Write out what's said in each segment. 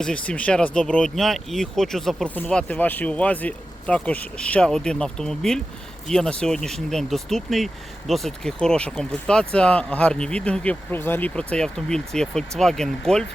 Друзі, всім ще раз доброго дня і хочу запропонувати вашій увазі також ще один автомобіль. Є на сьогоднішній день доступний, досить таки хороша комплектація, гарні відгуки взагалі про цей автомобіль. Це є Volkswagen Golf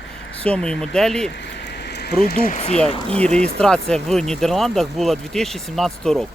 7 моделі. Продукція і реєстрація в Нідерландах була 2017 року.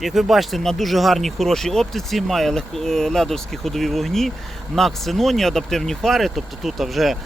Як ви бачите, на дуже гарній хорошій оптиці, має е, ледовські ходові вогні, на ксеноні, адаптивні фари, тобто тут вже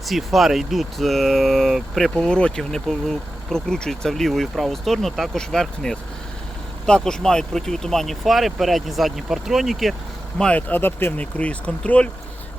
ці фари йдуть е, при повороті, вони прокручуються в ліву і в праву сторону, також вверх-вниз. Також мають противотуманні фари, передні задні партроніки, мають адаптивний круїз-контроль.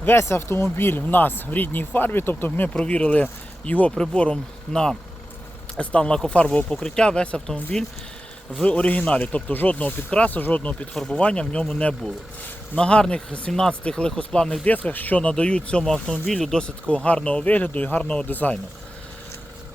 Весь автомобіль в нас в рідній фарбі, тобто ми провірили його прибором на стан лакофарбового покриття, весь автомобіль в оригіналі, тобто жодного підкрасу, жодного підфарбування в ньому не було. На гарних 17 легкосплавних дисках, що надають цьому автомобілю досить гарного вигляду і гарного дизайну.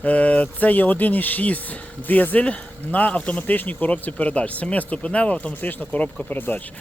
Е, Це є 1,6 дизель на автоматичній коробці передач. 7-ступенева автоматична коробка передач.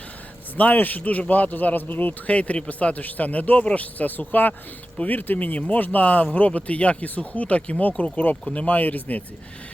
Знаю, що дуже багато зараз будуть хейтерів писати, що це недобре, що це суха. Повірте мені, можна вгробити як і суху, так і мокру коробку, немає різниці.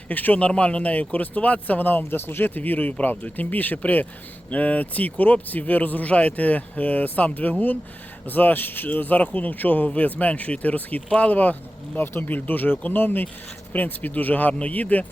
Якщо нормально нею користуватися, вона вам буде служити вірою і правдою. Тим більше при е, цій коробці ви розгружаєте е, сам двигун, за, за рахунок чого ви зменшуєте розхід палива. Автомобіль дуже економний, в принципі, дуже гарно їде.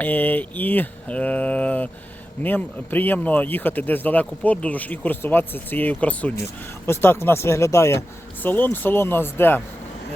Е, і е, ним приємно їхати десь далеко подорож і користуватися цією красунею. Ось так в нас виглядає салон. Салон у нас де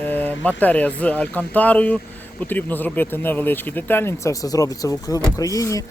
е, матерія з алькантарою. Потрібно зробити невеличкий детелінг, це все зробиться в Україні.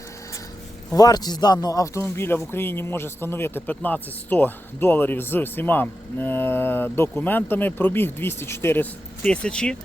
Вартість даного автомобіля в Україні може становити 15-100 доларів з всіма е, документами. Пробіг 204 тисячі.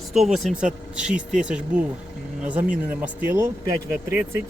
186 тисяч був замінене мастило 5В30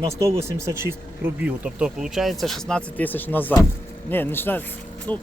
на 186 пробігу. Тобто виходить 16 тисяч назад. Ні, не 16, ну,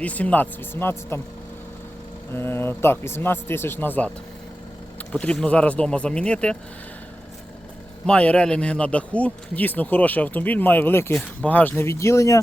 18, 18 там. Е, так, 18 тисяч назад. Потрібно зараз вдома замінити. Має релінги на даху, дійсно хороший автомобіль, має велике багажне відділення,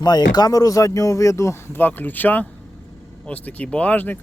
має камеру заднього виду, два ключа. Ось такий багажник.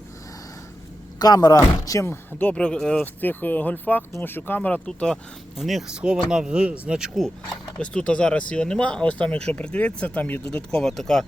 Камера, чим добре е, в тих е, гольфах, тому що камера тут в них схована в значку. Ось тут зараз його нема, а ось там, якщо придивитися, там є додаткова така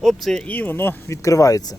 опція і воно відкривається.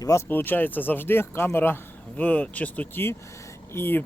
І у вас виходить завжди камера в чистоті і е,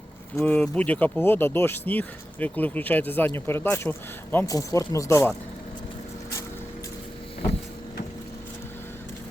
будь-яка погода, дощ, сніг, ви коли включаєте задню передачу, вам комфортно здавати.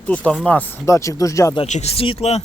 Тут в нас датчик дождя, датчик світла,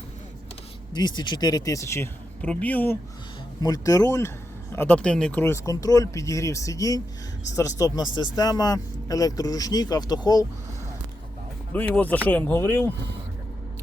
204 тисячі пробігу, мультируль, адаптивний круїз-контроль, підігрів сидінь, старстопна система, електроручник, автохол. Ну і от за що я вам говорив,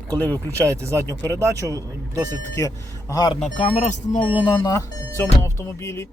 коли ви включаєте задню передачу, досить таки гарна камера встановлена на цьому автомобілі.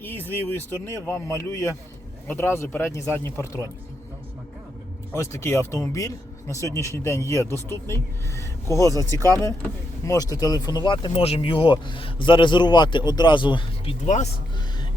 І з лівої сторони вам малює одразу передній задній партронік. Ось такий автомобіль на сьогоднішній день є доступний. Кого зацікавить, можете телефонувати, можемо його зарезервувати одразу під вас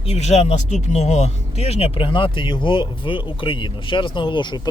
і вже наступного тижня пригнати його в Україну. Ще раз наголошую,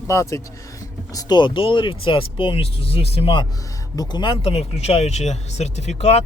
15-100 доларів це з повністю з всіма документами, включаючи сертифікат.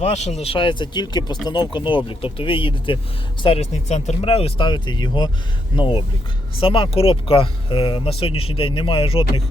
Ваша лишається тільки постановка на облік. Тобто ви їдете в сервісний центр МРЕО і ставите його на облік. Сама коробка е, на сьогоднішній день не має жодних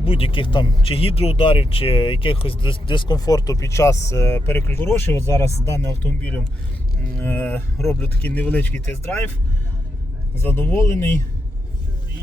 будь-яких там чи гідроударів, чи якихось дис- дискомфорту під час е, переключення. Хороший. От зараз з даним автомобілем е, роблю такий невеличкий тест-драйв. Задоволений.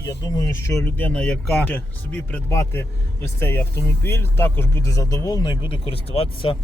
Я думаю, що людина, яка собі придбати ось цей автомобіль, також буде задоволена і буде користуватися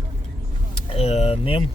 е, ним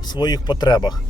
в своїх потребах.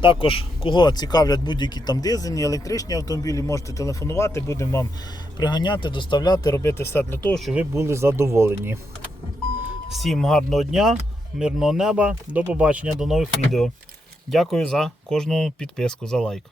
Також, кого цікавлять будь-які там дизельні, електричні автомобілі, можете телефонувати, будемо вам приганяти, доставляти, робити все для того, щоб ви були задоволені. Всім гарного дня, мирного неба, до побачення, до нових відео. Дякую за кожну підписку, за лайк.